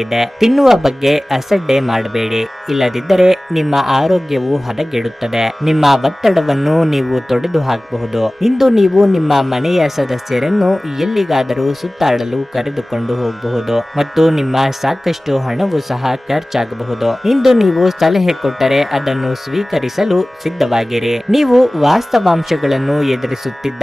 ಇದೆ. ತಿನ್ನುವ ಬಗ್ಗೆ ಅಸಡ್ಡೆ ಮಾಡಬೇಡಿ. ಇಲ್ಲದಿದ್ದರೆ ನಿಮ್ಮ ಆರೋಗ್ಯವು ಹದಗೆಡುತ್ತದೆ. ನಿಮ್ಮ ಒತ್ತಡವನ್ನು ನೀವು ತೊಡೆದು ಹಾಕಬಹುದು. ಇಂದು ನೀವು ನಿಮ್ಮ ಮನೆಯ ಸದಸ್ಯರನ್ನು ಎಲ್ಲಿಗಾದರೂ ಸುತ್ತಾಡಲು ಕರೆದುಕೊಂಡು ಹೋಗಬಹುದು ಮತ್ತು ನಿಮ್ಮ ಸಾಕಷ್ಟು ಹಣವು ಸಹ ಖರ್ಚಾಗಬಹುದು. ಇಂದು ನೀವು ಸಲಹೆ ಕೊಟ್ಟರೆ ಅದನ್ನು ಸ್ವೀಕರಿಸಲು ಸಿದ್ಧವಾಗಿರಿ. ನೀವು ವಾಸ್ತವಾಂಶಗಳನ್ನು ಎದುರಿಸುತ್ತಿದ್ದ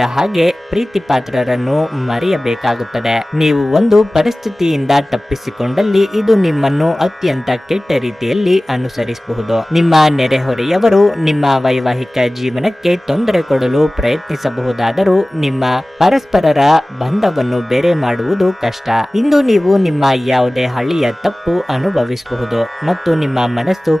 ಹಾಗೆ ಪ್ರೀತಿ ಪಾತ್ರರನ್ನು ಮರೆಯಬೇಕಾಗುತ್ತದೆ. ನೀವು ಒಂದು ಪರಿಸ್ಥಿತಿಯಿಂದ ತಪ್ಪಿಸಿಕೊಂಡಲ್ಲಿ ಇದು ನಿಮ್ಮನ್ನು ಅತ್ಯಂತ ಕೆಟ್ಟ ರೀತಿಯಲ್ಲಿ ಅನುಸರಿಸಬಹುದು. ನಿಮ್ಮ ನೆರೆಹೊರೆಯವರು ನಿಮ್ಮ ವೈವಾಹಿಕ ಜೀವನಕ್ಕೆ ತೊಂದರೆ ಕೊಡಲು ಪ್ರಯತ್ನಿಸಬಹುದಾದರೂ ನಿಮ್ಮ ಪರಸ್ಪರರ ಬಂಧವನ್ನು ಬೇರೆ ಮಾಡುವುದು ಕಷ್ಟ. ಇಂದು ನೀವು ನಿಮ್ಮ ಯಾವುದೇ ಹಳ್ಳಿಯ ತಪ್ಪು ಅನುಭವಿಸಬಹುದು ಮತ್ತು ನಿಮ್ಮ ಮನಸ್ಸು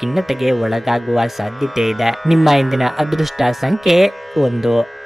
ಖಿನ್ನತೆಗೆ ಒಳಗಾಗುವ ಸಾಧ್ಯತೆ ಇದೆ. ನಿಮ್ಮ ಇಂದಿನ ಅದೃಷ್ಟ ಸಂಖ್ಯೆ ಒಂದು.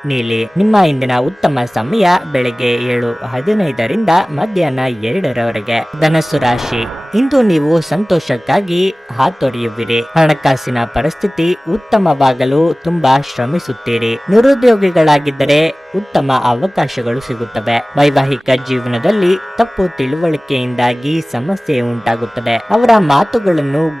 ನೀಲಿ ನಿಮ್ಮ ಇಂದಿನ ಉತ್ತಮ ಸಮಯ ಬೆಳಗ್ಗೆ ಏಳು ಹದಿನೈದರಿಂದ ಮಧ್ಯಾಹ್ನ ಎರಡರವರೆಗೆ. ಧನಸ್ಸು ರಾಶಿ. ಇಂದು ನೀವು ಸಂತೋಷಕ್ಕಾಗಿ ಹಾತೊರೆಯುವಿರಿ. ಹಣಕಾಸಿನ ಪರಿಸ್ಥಿತಿ ಉತ್ತಮವಾಗಲು ತುಂಬಾ ಶ್ರಮಿಸುತ್ತೀರಿ. ನಿರುದ್ಯೋಗಿಗಳಾಗಿದ್ದರೆ ಉತ್ತಮ ಅವಕಾಶಗಳು ಸಿಗುತ್ತವೆ. ವೈವಾಹಿಕ ಜೀವನದಲ್ಲಿ ತಪ್ಪು ತಿಳುವಳಿಕೆಯಿಂದಾಗಿ ಸಮಸ್ಯೆ ಉಂಟಾಗುತ್ತದೆ. ಅವರ ಮಾತುಗಳನ್ನು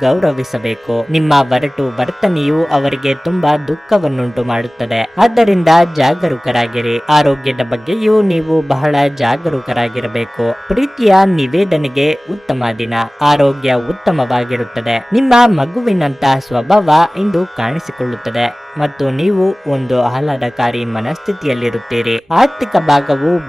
ಗೌರವಿಸಬೇಕು. ನಿಮ್ಮ ಒರಟು ವರ್ತನೆಯು ಅವರಿಗೆ ತುಂಬಾ ದುಃಖವನ್ನುಂಟು ಮಾಡುತ್ತದೆ ಆದ್ದರಿಂದ ಜಾಗರೂಕರಾಗಿರಿ. ಆರೋಗ್ಯದ ಬಗ್ಗೆಯೂ ನೀವು ಬಹಳ ಜಾಗರೂಕರಾಗಿರಬೇಕು. ಪ್ರೀತಿಯ ನಿವೇದನೆಗೆ ಉತ್ತಮ ದಿನ. ಆರೋಗ್ಯ ಉತ್ತಮವಾಗಿರುತ್ತದೆ. ನಿಮ್ಮ ಮಗುವಿನಂತಹ ಸ್ವಭಾವ ಇಂದು ಕಾಣಿಸಿಕೊಳ್ಳುತ್ತದೆ. ಮತ್ತು ನೀವು ಒಂದು ಆಹ್ಲಾದಕಾರಿ ಮನಸ್ಥಿತಿಯಲ್ಲಿರುತ್ತೀರಿ. ಆರ್ಥಿಕ ಭಾಗವು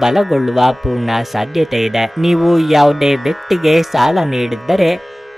ಬಲಗೊಳ್ಳುವ ಪೂರ್ಣ ಸಾಧ್ಯತೆ ಇದೆ ನೀವು ಯಾವುದೇ ವ್ಯಕ್ತಿಗೆ ಸಾಲ ನೀಡಿದ್ದರೆ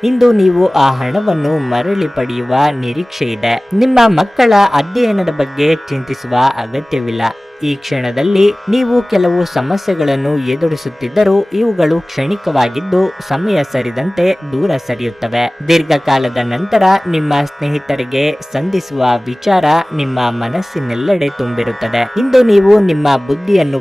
ಇಂದು ನೀವು ಆ ಹಣವನ್ನು ಮರಳಿ ಪಡೆಯುವ ನಿರೀಕ್ಷೆ ಇದೆ. ನಿಮ್ಮ ಮಕ್ಕಳ ಅಧ್ಯಯನದ ಬಗ್ಗೆ ಚಿಂತಿಸುವ ಅಗತ್ಯವಿಲ್ಲ. ಈ ಕ್ಷಣದಲ್ಲಿ ನೀವು ಕೆಲವು ಸಮಸ್ಯೆಗಳನ್ನು ಎದುರಿಸುತ್ತಿದ್ದರೂ ಇವುಗಳು ಕ್ಷಣಿಕವಾಗಿದ್ದು ಸಮಯ ಸರಿದಂತೆ ದೂರ ಸರಿಯುತ್ತವೆ. ದೀರ್ಘಕಾಲದ ನಂತರ ನಿಮ್ಮ ಸ್ನೇಹಿತರಿಗೆ ಸಂಧಿಸುವ ವಿಚಾರ ನಿಮ್ಮ ಮನಸ್ಸಿನೆಲ್ಲೆಡೆ ತುಂಬಿರುತ್ತದೆ. ಇಂದು ನೀವು ನಿಮ್ಮ ಬುದ್ಧಿಯನ್ನು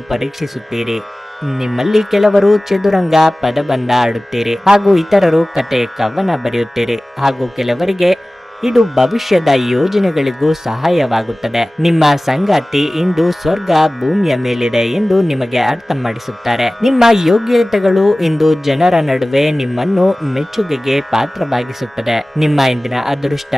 ಪರೀಕ್ಷಿಸುತ್ತೀರಿ. ನಿಮ್ಮಲ್ಲಿ ಕೆಲವರು ಚದುರಂಗ ಪದಬಂಧ ಆಡುತ್ತೀರಿ ಹಾಗೂ ಇತರರು ಕತೆ ಕವನ ಬರೆಯುತ್ತೀರಿ ಹಾಗೂ ಕೆಲವರಿಗೆ ಇದು ಭವಿಷ್ಯದ ಯೋಜನೆಗಳಿಗೂ ಸಹಾಯವಾಗುತ್ತದೆ. ನಿಮ್ಮ ಸಂಗಾತಿ ಇಂದು ಸ್ವರ್ಗ ಭೂಮಿಯ ಮೇಲಿದೆ ಎಂದು ನಿಮಗೆ ಅರ್ಥ ಮಾಡಿಸುತ್ತಾರೆ ನಿಮ್ಮ ಯೋಗ್ಯತೆಗಳು ಇಂದು ಜನರ ನಡುವೆ ನಿಮ್ಮನ್ನು ಮೆಚ್ಚುಗೆಗೆ ಪಾತ್ರವಾಗಿಸುತ್ತದೆ. ನಿಮ್ಮ ಇಂದಿನ ಅದೃಷ್ಟ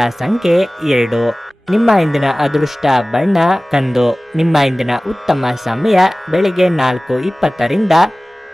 ಸಂಖ್ಯೆ ಎರಡು. ನಿಮ್ಮ ಇಂದಿನ ಅದೃಷ್ಟ ಬಣ್ಣ ಕಂದು ನಿಮ್ಮ ಇಂದಿನ ಉತ್ತಮ ಸಮಯ ಬೆಳಿಗ್ಗೆ ನಾಲ್ಕು ಇಪ್ಪತ್ತರಿಂದ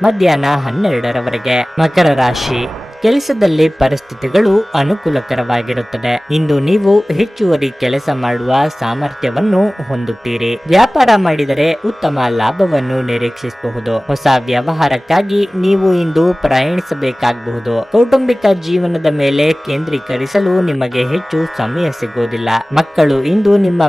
ಮಧ್ಯಾಹ್ನ ಹನ್ನೆರಡರವರೆಗೆ. ಮಕರ ರಾಶಿ. ಕೆಲಸದಲ್ಲಿ ಪರಿಸ್ಥಿತಿಗಳು ಅನುಕೂಲಕರವಾಗಿರುತ್ತದೆ. ಇಂದು ನೀವು ಹೆಚ್ಚುವರಿ ಕೆಲಸ ಮಾಡುವ ಸಾಮರ್ಥ್ಯವನ್ನು ಹೊಂದುತ್ತೀರಿ. ವ್ಯಾಪಾರ ಮಾಡಿದರೆ ಉತ್ತಮ ಲಾಭವನ್ನು ನಿರೀಕ್ಷಿಸಬಹುದು. ಹೊಸ ವ್ಯವಹಾರಕ್ಕಾಗಿ ನೀವು ಇಂದು ಪ್ರಯಾಣಿಸಬೇಕಾಗಬಹುದು. ಕೌಟುಂಬಿಕ ಜೀವನದ ಮೇಲೆ ಕೇಂದ್ರೀಕರಿಸಲು ನಿಮಗೆ ಹೆಚ್ಚು ಸಮಯ ಸಿಗುವುದಿಲ್ಲ. ಮಕ್ಕಳು ಇಂದು ನಿಮ್ಮ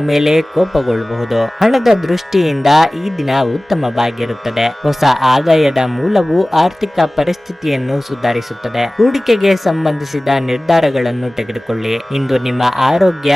ಮೇಲೆ ಕೋಪಗೊಳ್ಳಬಹುದು. ಹಣದ ದೃಷ್ಟಿಯಿಂದ ಈ ದಿನ ಉತ್ತಮವಾಗಿರುತ್ತದೆ. ಹೊಸ ಆದಾಯದ ಮೂಲವು ಆರ್ಥಿಕ ಪರಿಸ್ಥಿತಿಯನ್ನು ಸುಧಾರಿಸುತ್ತದೆ. ಹೂಡಿಕೆಗೆ ಸಂಬಂಧಿಸಿದ ನಿರ್ಧಾರಗಳನ್ನು ತೆಗೆದುಕೊಳ್ಳಿ. ಇಂದು ನಿಮ್ಮ ಆರೋಗ್ಯ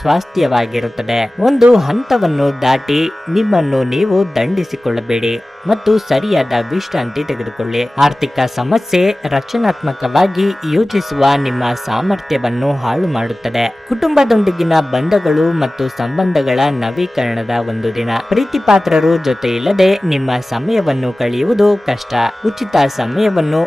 ಸ್ವಾಸ್ಥ್ಯವಾಗಿರುತ್ತದೆ. ಒಂದು ಹಂತವನ್ನು ದಾಟಿ ನಿಮ್ಮನ್ನು ನೀವು ದಂಡಿಸಿಕೊಳ್ಳಬೇಡಿ. ಮತ್ತು ಸರಿಯಾದ ವಿಶ್ರಾಂತಿ ತೆಗೆದುಕೊಳ್ಳಿ. ಆರ್ಥಿಕ ಸಮಸ್ಯೆ ರಚನಾತ್ಮಕವಾಗಿ ಯೋಚಿಸುವ ನಿಮ್ಮ ಸಾಮರ್ಥ್ಯವನ್ನು ಹಾಳು ಮಾಡುತ್ತದೆ. ಕುಟುಂಬದೊಂದಿಗಿನ ಬಂಧಗಳು ಮತ್ತು ಸಂಬಂಧಗಳ ನವೀಕರಣದ ಒಂದು ದಿನ. ಪ್ರೀತಿಪಾತ್ರರು ಜೊತೆ ಇಲ್ಲದೆ ನಿಮ್ಮ ಸಮಯವನ್ನು ಕಳೆಯುವುದು ಕಷ್ಟ. ಉಚಿತ ಸಮಯವನ್ನು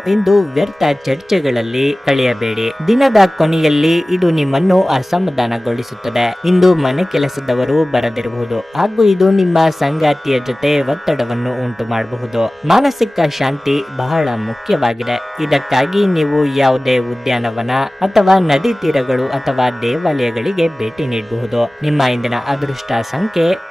ಇಂದು ವ್ಯರ್ಥ ಚರ್ಚೆಗಳಲ್ಲಿ ಕಳೆಯಬೇಡಿ. ದಿನದ ಕೊನೆಯಲ್ಲಿ ಇದು ನಿಮ್ಮನ್ನು ಅಸಮಾಧಾನಗೊಳಿಸುತ್ತದೆ. ಇಂದು ಮನೆ ಕೆಲಸದವರು ಬರದಿರಬಹುದು. ಹಾಗೂ ಇದು ನಿಮ್ಮ ಸಂಗಾತಿಯ ಜೊತೆ ಒತ್ತಡವನ್ನು ಉಂಟು ಮಾಡಬಹುದು. ಮಾನಸಿಕ ಶಾಂತಿ ಬಹಳ ಮುಖ್ಯವಾಗಿದೆ. ಇದಕ್ಕಾಗಿ ನೀವು ಯಾವುದೇ ಉದ್ಯಾನವನ ಅಥವಾ ನದಿ ತೀರಗಳು ಅಥವಾ ದೇವಾಲಯಗಳಿಗೆ ಭೇಟಿ ನೀಡಬಹುದು. ನಿಮ್ಮ ಇಂದಿನ ಅದೃಷ್ಟ ಸಂಖ್ಯೆ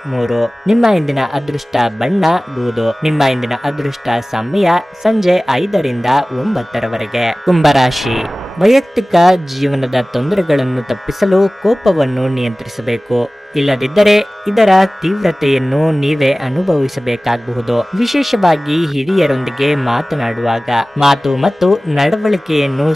ಮೂರು. ನಿಮ್ಮ ಇಂದಿನ ಅದೃಷ್ಟ ಬಣ್ಣ ಬೂದು. ನಿಮ್ಮ ಇಂದಿನ ಅದೃಷ್ಟ ಸಮಯ ಸಂಜೆ ಐದರಿಂದ ಒಂಬತ್ತರವರೆಗೆ. ಕುಂಭರಾಶಿ. ವೈಯಕ್ತಿಕ ಜೀವನದ ತೊಂದರೆಗಳನ್ನು ತಪ್ಪಿಸಲು ಕೋಪವನ್ನು ನಿಯಂತ್ರಿಸಬೇಕು. ಇಲ್ಲದಿದ್ದರೆ ಇದರ ತೀವ್ರತೆಯನ್ನು ನೀವೇ ಅನುಭವಿಸಬೇಕಾಗಬಹುದು. ವಿಶೇಷವಾಗಿ ಹಿರಿಯರೊಂದಿಗೆ ಮಾತನಾಡುವಾಗ ಮಾತು ಮತ್ತು ನಡವಳಿಕೆಯನ್ನು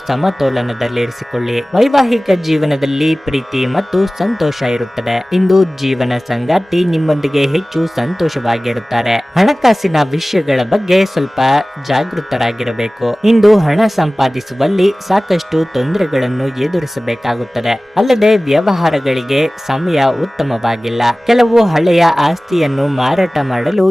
ಸಮತೋಲನದಲ್ಲಿರಿಸಿಕೊಳ್ಳಿ. ವೈವಾಹಿಕ ಜೀವನದಲ್ಲಿ ಪ್ರೀತಿ ಮತ್ತು ಸಂತೋಷ ಇರುತ್ತದೆ. ಇಂದು ಜೀವನ ಸಂಗಾತಿ ನಿಮ್ಮೊಂದಿಗೆ ಹೆಚ್ಚು ಸಂತೋಷವಾಗಿರುತ್ತಾರೆ. ಹಣಕಾಸಿನ ವಿಷಯಗಳ ಬಗ್ಗೆ ಸ್ವಲ್ಪ ಜಾಗೃತರಾಗಿರಬೇಕು. ಇಂದು ಹಣ ಸಂಪಾದಿಸುವಲ್ಲಿ ಸಾಕಷ್ಟು ತೊಂದರೆಗಳನ್ನು ಎದುರಿಸಬೇಕಾಗುತ್ತದೆ. ಅಲ್ಲದೆ ವ್ಯವಹಾರಗಳಿಗೆ ಸಮಯ ಉತ್ತಮವಾಗಿಲ್ಲ. ಕೆಲವು ಹಳೆಯ ಆಸ್ತಿಯನ್ನು ಮಾರಾಟ ಮಾಡಲು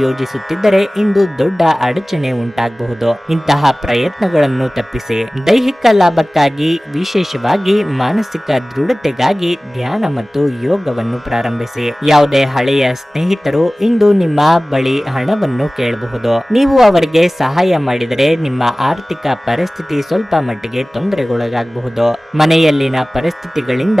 ಯೋಜಿಸುತ್ತಿದ್ದರೆ ಇಂದು ದೊಡ್ಡ ಅಡಚಣೆ ಉಂಟಾಗಬಹುದು. ಇಂತಹ ಪ್ರಯತ್ನಗಳನ್ನು ತಪ್ಪಿಸಿ. ದೈಹಿಕ ಲಾಭಕ್ಕಾಗಿ, ವಿಶೇಷವಾಗಿ ಮಾನಸಿಕ ದೃಢತೆಗಾಗಿ ಧ್ಯಾನ ಮತ್ತು ಯೋಗವನ್ನು ಪ್ರಾರಂಭಿಸಿ. ಯಾವುದೇ ಹಳೆಯ ಸ್ನೇಹಿತರು ಇಂದು ನಿಮ್ಮ ಬಳಿ ಹಣವನ್ನು ಕೇಳಬಹುದು. ನೀವು ಅವರಿಗೆ ಸಹಾಯ ಮಾಡಿದರೆ ನಿಮ್ಮ ಆರ್ಥಿಕ ಪರಿಸ್ಥಿತಿ ಸ್ವಲ್ಪ ಮಟ್ಟಿಗೆ ತೊಂದರೆಗೊಳಗಾಗಬಹುದು. ಮನೆಯಲ್ಲಿನ ಪರಿಸ್ಥಿತಿಗಳಿಂದ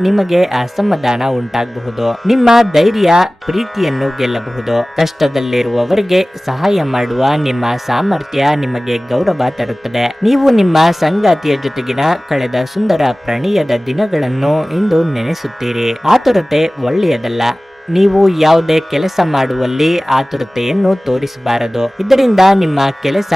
ನಿಮಗೆ ಅಸಮಾಧಾನ ಉಂಟಾಗಬಹುದು. ನಿಮ್ಮ ಧೈರ್ಯ, ಪ್ರೀತಿಯನ್ನು ಗೆಲ್ಲಬಹುದು. ಕಷ್ಟದಲ್ಲಿರುವವರಿಗೆ ಸಹಾಯ ಮಾಡುವ ನಿಮ್ಮ ಸಾಮರ್ಥ್ಯ ನಿಮಗೆ ಗೌರವ ತರುತ್ತದೆ. ನೀವು ನಿಮ್ಮ ಸಂಗಾತಿಯ ಜೊತೆಗಿನ ಕಳೆದ ಸುಂದರ ಪ್ರಣಯದ ದಿನಗಳನ್ನು ಇಂದು ನೆನೆಸುತ್ತೀರಿ. ಆತುರತೆ ಒಳ್ಳೆಯದಲ್ಲ. ನೀವು ಯಾವುದೇ ಕೆಲಸ ಮಾಡುವಲ್ಲಿ ಆತುರತೆಯನ್ನು ತೋರಿಸಬಾರದು. ಇದರಿಂದ ನಿಮ್ಮ ಕೆಲಸ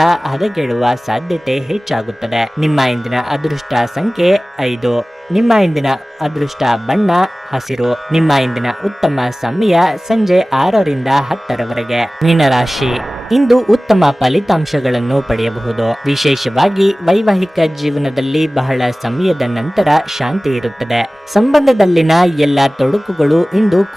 ಹದಗೆಡುವ ಸಾಧ್ಯತೆ ಹೆಚ್ಚಾಗುತ್ತದೆ. ನಿಮ್ಮ ಇಂದಿನ ಅದೃಷ್ಟ ಸಂಖ್ಯೆ ಐದು. ನಿಮ್ಮ ಇಂದಿನ ಅದೃಷ್ಟ ಬಣ್ಣ, ಹಸಿರು. ನಿಮ್ಮ ಇಂದಿನ ಉತ್ತಮ ಸಮಯ ಸಂಜೆ ಆರರಿಂದ ಹತ್ತರವರೆಗೆ. ಮೀನರಾಶಿ. ಇಂದು ಉತ್ತಮ ಫಲಿತಾಂಶಗಳನ್ನು ಪಡೆಯಬಹುದು. ವಿಶೇಷವಾಗಿ ವೈವಾಹಿಕ ಜೀವನದಲ್ಲಿ ಬಹಳ ಸಮಯದ ನಂತರ ಶಾಂತಿ ಇರುತ್ತದೆ. ಸಂಬಂಧದಲ್ಲಿನ ಎಲ್ಲ ತೊಡಕುಗಳು ಇಂದು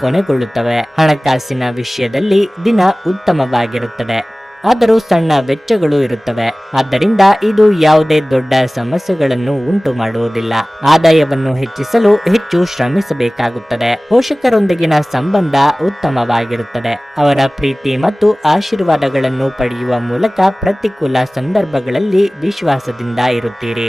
ಕೊನೆಗೊಳ್ಳುತ್ತವೆ. ಹಣಕಾಸಿನ ವಿಷಯದಲ್ಲಿ ದಿನ ಉತ್ತಮವಾಗಿರುತ್ತದೆ. ಆದರೂ ಸಣ್ಣ ವೆಚ್ಚಗಳು ಇರುತ್ತವೆ. ಆದ್ದರಿಂದ ಇದು ಯಾವುದೇ ದೊಡ್ಡ ಸಮಸ್ಯೆಗಳನ್ನು ಉಂಟು ಮಾಡುವುದಿಲ್ಲ ಆದಾಯವನ್ನು ಹೆಚ್ಚಿಸಲು ಹೆಚ್ಚು ಶ್ರಮಿಸಬೇಕಾಗುತ್ತದೆ. ಪೋಷಕರೊಂದಿಗಿನ ಸಂಬಂಧ ಉತ್ತಮವಾಗಿರುತ್ತದೆ. ಅವರ ಪ್ರೀತಿ ಮತ್ತು ಆಶೀರ್ವಾದಗಳನ್ನು ಪಡೆಯುವ ಮೂಲಕ ಪ್ರತಿಕೂಲ ಸಂದರ್ಭಗಳಲ್ಲಿ ವಿಶ್ವಾಸದಿಂದ ಇರುತ್ತೀರಿ.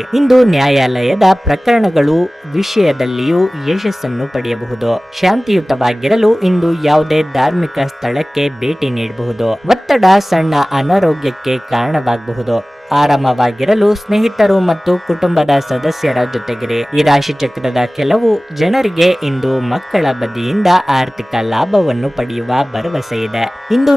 ಇಂದು ನ್ಯಾಯಾಲಯದ ಪ್ರಕರಣಗಳು ವಿಷಯದಲ್ಲಿಯೂ ಯಶಸ್ಸನ್ನು ಪಡೆಯಬಹುದು. ಶಾಂತಿಯುತವಾಗಿರಲು ಇಂದು ಯಾವುದೇ ಧಾರ್ಮಿಕ ಸ್ಥಳಕ್ಕೆ ಭೇಟಿ ನೀಡಬಹುದು. ಒತ್ತಡ ಸಣ್ಣ ಅನಾರೋಗ್ಯಕ್ಕೆ ಕಾರಣವಾಗಬಹುದು. ಆರಾಮವಾಗಿರಲು ಸ್ನೇಹಿತರು ಮತ್ತು ಕುಟುಂಬದ ಸದಸ್ಯರ ಜೊತೆಗಿರಿ. ಈ ರಾಶಿ ಚಕ್ರದ ಕೆಲವು ಜನರಿಗೆ ಇಂದು ಮಕ್ಕಳ ಬದಿಯಿಂದ ಆರ್ಥಿಕ ಲಾಭವನ್ನು ಪಡೆಯುವ ಭರವಸೆ ಇದೆ. ಇಂದು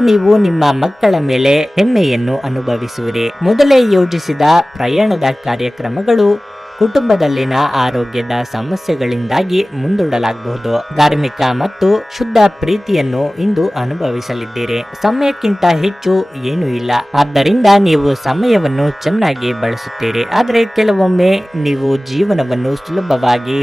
ನೀವು ನಿಮ್ಮ ಮಕ್ಕಳ ಮೇಲೆ ಹೆಮ್ಮೆಯನ್ನು ಅನುಭವಿಸುವಿರಿ. ಮೊದಲೇ ಯೋಜಿಸಿದ ಪ್ರಯಾಣದ ಕಾರ್ಯಕ್ರಮಗಳು ಕುಟುಂಬದಲ್ಲಿನ ಆರೋಗ್ಯದ ಸಮಸ್ಯೆಗಳಿಂದಾಗಿ ಮುಂದೂಡಲಾಗಬಹುದು. ಧಾರ್ಮಿಕ ಮತ್ತು ಶುದ್ಧ ಪ್ರೀತಿಯನ್ನು ಇಂದು ಅನುಭವಿಸಲಿದ್ದೀರಿ. ಸಮಯಕ್ಕಿಂತ ಹೆಚ್ಚು ಏನೂ ಇಲ್ಲ. ಆದ್ದರಿಂದ ನೀವು ಸಮಯವನ್ನು ಚೆನ್ನಾಗಿ ಬಳಸುತ್ತೀರಿ. ಆದರೆ ಕೆಲವೊಮ್ಮೆ ನೀವು ಜೀವನವನ್ನು ಸುಲಭವಾಗಿ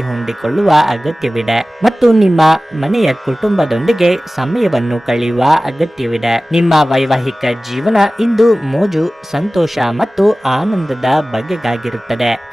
ಹೊಂದಿಕೊಳ್ಳುವ ಅಗತ್ಯವಿದೆ. ಮತ್ತು ನಿಮ್ಮ ಮನೆಯ ಕುಟುಂಬದೊಂದಿಗೆ ಸಮಯವನ್ನು ಕಳೆಯುವ ಅಗತ್ಯವಿದೆ. ನಿಮ್ಮ ವೈವಾಹಿಕ ಜೀವನ ಇಂದು ಮೋಜು, ಸಂತೋಷ ಮತ್ತು ಆನಂದದ ಬಗೆಗಾಗಿರುತ್ತದೆ.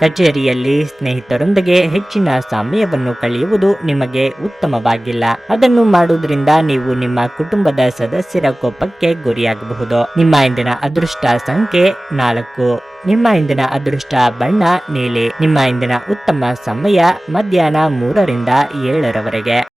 ಕಚೇರಿಯಲ್ಲಿ ಸ್ನೇಹಿತರೊಂದಿಗೆ ಹೆಚ್ಚಿನ ಸಮಯವನ್ನು ಕಳೆಯುವುದು ನಿಮಗೆ ಉತ್ತಮವಾಗಿಲ್ಲ. ಅದನ್ನು ಮಾಡುವುದರಿಂದ ನೀವು ನಿಮ್ಮ ಕುಟುಂಬದ ಸದಸ್ಯರ ಕೋಪಕ್ಕೆ ಗುರಿಯಾಗಬಹುದು. ನಿಮ್ಮ ಇಂದಿನ ಅದೃಷ್ಟ ಸಂಖ್ಯೆ ನಾಲ್ಕು. ನಿಮ್ಮ ಇಂದಿನ ಅದೃಷ್ಟ ಬಣ್ಣ ನೀಲಿ. ನಿಮ್ಮ ಇಂದಿನ ಉತ್ತಮ ಸಮಯ ಮಧ್ಯಾಹ್ನ ಮೂರರಿಂದ ಏಳರವರೆಗೆ.